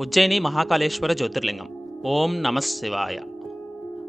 ఉజ్జయిని మహాకాళేశ్వర జ్యోతిర్లింగం. ఓం నమ శివాయ.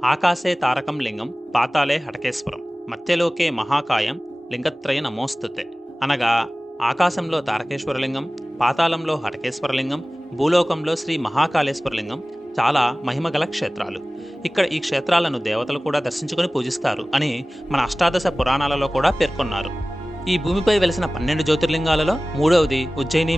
ఆకాశే తారకం లింగం పాతాళే హటకేశ్వరం. మధ్యలోకే మహాకాయం లింగత్రయ నమోస్తుతే. అనగా ఆకాశంలో తారకేశ్వరలింగం పాతాళంలో హటకేశ్వరలింగం భూలోకంలో శ్రీ మహాకాళేశ్వరలింగం చాలా మహిమగల క్షేత్రాలు. ఇక్కడ ఈ క్షేత్రాలను దేవతలు కూడా దర్శించుకొని పూజిస్తారు అని మన అష్టాదశ పురాణాలలో కూడా పేర్కొన్నారు. ఈ భూమిపై వెలిసిన పన్నెండు జ్యోతిర్లింగాలలో మూడవది ఉజ్జయిని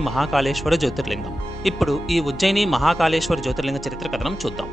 మహాకాళేశ్వర జ్యోతిర్లింగం. ఇప్పుడు ఈ ఉజ్జయిని మహాకాళేశ్వర జ్యోతిర్లింగ చరిత్ర కథనం చూద్దాం.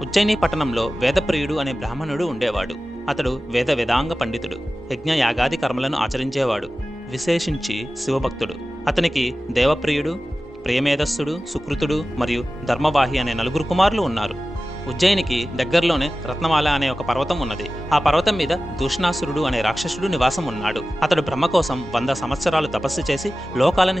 ఉజ్జయిని పట్టణంలో వేదప్రియుడు అనే బ్రాహ్మణుడు ఉండేవాడు. అతడు వేద వేదాంగ పండితుడు యజ్ఞ యాగాది కర్మలను ఆచరించేవాడు విశేషించి శివభక్తుడు. అతనికి దేవప్రియుడు ప్రియమేధస్సుడు సుకృతుడు మరియు ధర్మవాహి అనే నలుగురు కుమారులు ఉన్నారు. ఉజ్జయినికి దగ్గరలోనే రత్నమాల అనే ఒక పర్వతం ఉన్నది. ఆ పర్వతం మీద దూషణాసురుడు అనే రాక్షసుడు నివాసం ఉన్నాడు అతడు బ్రహ్మ కోసం వంద సంవత్సరాలు తపస్సు చేసి లోకాలను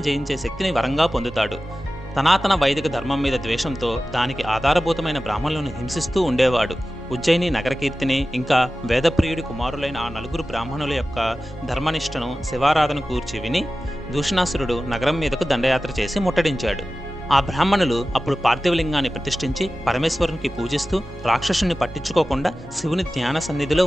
జయించే శక్తిని వరంగా పొందుతాడు. సనాతన వైదిక ధర్మం మీద ద్వేషంతో దానికి ఆధారభూతమైన బ్రాహ్మణులను హింసిస్తూ ఉండేవాడు. ఉజ్జయిని నగరకీర్తిని ఇంకా వేదప్రియుడి కుమారులైన ఆ నలుగురు బ్రాహ్మణుల యొక్క ధర్మనిష్టను శివారాధన కూర్చి విని దూషణాసురుడు నగరం మీదకు దండయాత్ర చేసి ముట్టడించాడు. ఆ బ్రాహ్మణులు అప్పుడు పార్థివలింగాన్ని ప్రతిష్ఠించి పరమేశ్వరునికి పూజిస్తూ రాక్షసుని పట్టించుకోకుండా శివుని ధ్యాన సన్నిధిలో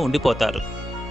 ఉండిపోతారు.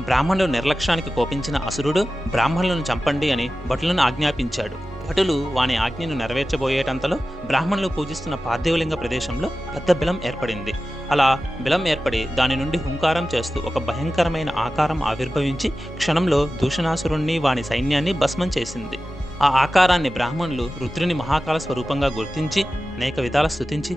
బ్రాహ్మణులు నిర్లక్ష్యానికి కోపించిన అసురుడు బ్రాహ్మణులను చంపండి అని భటులను ఆజ్ఞాపించాడు. భటులు వాని ఆజ్ఞను నెరవేర్చబోయేటంతలో బ్రాహ్మణులు పూజిస్తున్న పార్థివలింగ ప్రదేశంలో పెద్ద బిలం ఏర్పడింది. అలా బిలం ఏర్పడి దాని నుండి హుంకారం చేస్తూ ఒక భయంకరమైన ఆకారం ఆవిర్భవించి క్షణంలో దూషణాసురుణ్ణి వాని సైన్యాన్ని భస్మం చేసింది. ఆ ఆకారాన్ని బ్రాహ్మణులు రుద్రుని మహాకాల స్వరూపంగా గుర్తించి అనేక విధాల స్థుతించి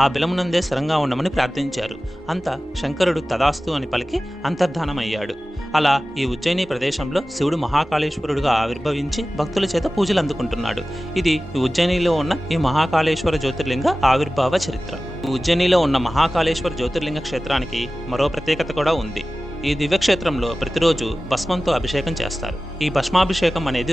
ఆ బిలమునందే స్థిరంగా ఉండమని ప్రార్థించారు. అంత శంకరుడు తదాస్తు అని పలికి అంతర్ధానమయ్యాడు. అలా ఈ ఉజ్జయిని ప్రదేశంలో శివుడు మహాకాళేశ్వరుడుగా ఆవిర్భవించి భక్తుల చేత పూజలు అందుకుంటున్నాడు. ఇది ఈ ఉజ్జయినిలో ఉన్న ఈ మహాకాళేశ్వర జ్యోతిర్లింగ ఆవిర్భావ చరిత్ర. ఈ ఉజ్జయినిలో ఉన్న మహాకాళేశ్వర జ్యోతిర్లింగ క్షేత్రానికి మరో ప్రత్యేకత కూడా ఉంది. ఈ దివ్యక్షేత్రంలో ప్రతిరోజు భస్మంతో అభిషేకం చేస్తారు. ఈ భస్మాభిషేకం అనేది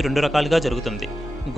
రెండు రకాలుగా జరుగుతుంది.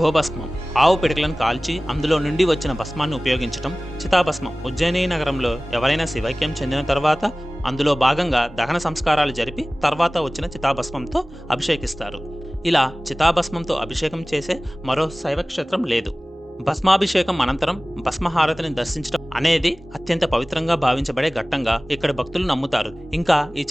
గోభస్మం ఆవు పిడకలను కాల్చి అందులో నుండి వచ్చిన భస్మాన్ని ఉపయోగించటం చితాభస్మం ఉజ్జయిని నగరంలో ఎవరైనా శివైక్యం చెందిన తర్వాత అందులో భాగంగా దహన సంస్కారాలు జరిపి తర్వాత వచ్చిన చితాభస్మంతో అభిషేకిస్తారు. ఇలా చితాభస్మంతో అభిషేకం చేసే మరో శైవక్షేత్రం లేదు. భస్మాభిషేకం అనంతరం భస్మహారతిని దర్శించడం అనేది అత్యంత పవిత్రంగా భావించబడే ఘట్టంగా ఇక్కడ భక్తులు నమ్ముతారు. ఇంకా ఈ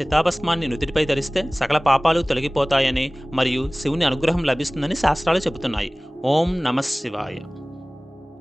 చితాభస్మాన్ని నుదిటిపై ధరిస్తే సకల పాపాలు తొలగిపోతాయని మరియు శివుని అనుగ్రహం లభిస్తుందని శాస్త్రాలు చెబుతున్నాయి. ఓం నమ శివాయ.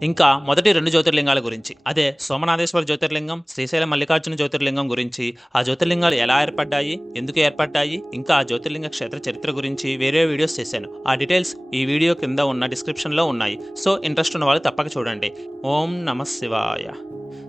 ఇంకా మొదటి రెండు జ్యోతిర్లింగాల గురించి. అదే సోమనాథేశ్వర జ్యోతిర్లింగం శ్రీశైల మల్లికార్జున జ్యోతిర్లింగం గురించి. ఆ జ్యోతిర్లింగాలు ఎలా ఏర్పడ్డాయి? ఎందుకు ఏర్పడ్డాయి? ఇంకా ఆ జ్యోతిర్లింగ క్షేత్ర చరిత్ర గురించి వేరే వీడియోస్ చేశాను. ఆ డీటెయిల్స్ ఈ వీడియో కింద ఉన్న డిస్క్రిప్షన్లో ఉన్నాయి. సో ఇంట్రెస్ట్ ఉన్న వాళ్ళు తప్పక చూడండి. ఓం నమ శివాయ.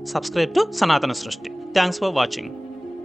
Subscribe to Sanatana Srushti. Thanks for watching.